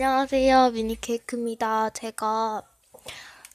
안녕하세요. 미니 케이크입니다. 제가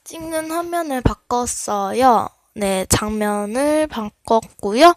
찍는 화면을 바꿨어요. 네, 장면을 바꿨고요.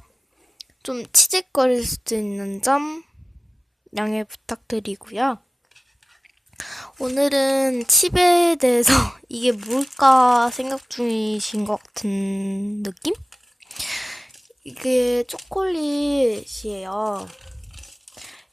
좀 치직거릴 수도 있는 점 양해 부탁드리고요. 오늘은 칩에 대해서 이게 뭘까 생각 중이신 것 같은 느낌? 이게 초콜릿이에요.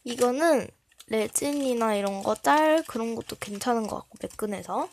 이거는 레진이나 이런 거 짤 그런 것도 괜찮은 것 같고 매끈해서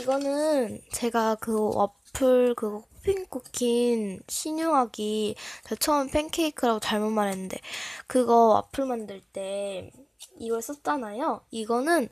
이거는 제가 그 와플 그거 핑 쿠킨 신유하기 제가 처음 팬케이크라고 잘못 말했는데 그거 와플 만들 때 이걸 썼잖아요. 이거는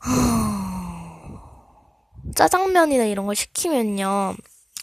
짜장면이나 이런 걸 시키면요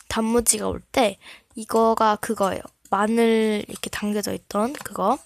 단무지가 올 때 이거가 그거예요. 마늘 이렇게 담겨져 있던 그거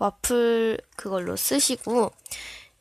와플 그걸로 쓰시고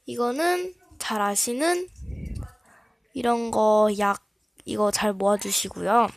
이거는 잘 아시는 이런 거 약 이거 잘 모아주시고요.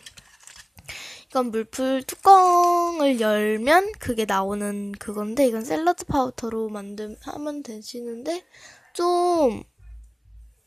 이건 물풀 뚜껑을 열면 그게 나오는 그건데 이건 샐러드 파우더로 만들 하면 되시는데 좀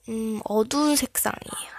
음, 어두운 색상이에요.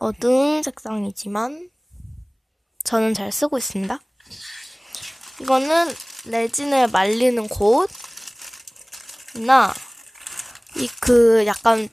어두운 색상이지만 저는 잘 쓰고 있습니다. 이거는 레진을 말리는 곳이나 이 그 약간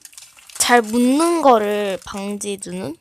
잘 묻는 거를 방지해주는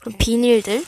그런 비닐들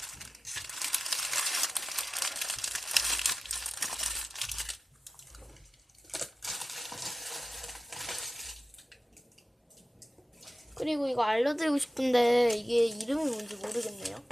그리고 이거 알려드리고 싶은데 이게 이름이 뭔지 모르겠네요.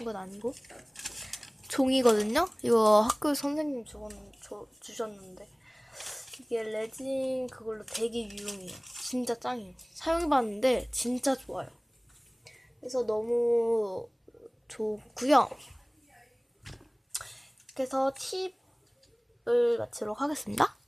이건 아니고 종이거든요. 이거 학교 선생님 저건 저 주셨는데 이게 레진 그걸로 되게 유용해요. 진짜 짱이에요. 사용해봤는데 진짜 좋아요. 그래서 너무 좋고요. 그래서 팁을 마치도록 하겠습니다.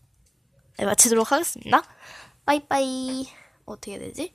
네, 마치도록 하겠습니다. 빠이빠이. 어떻게 되지?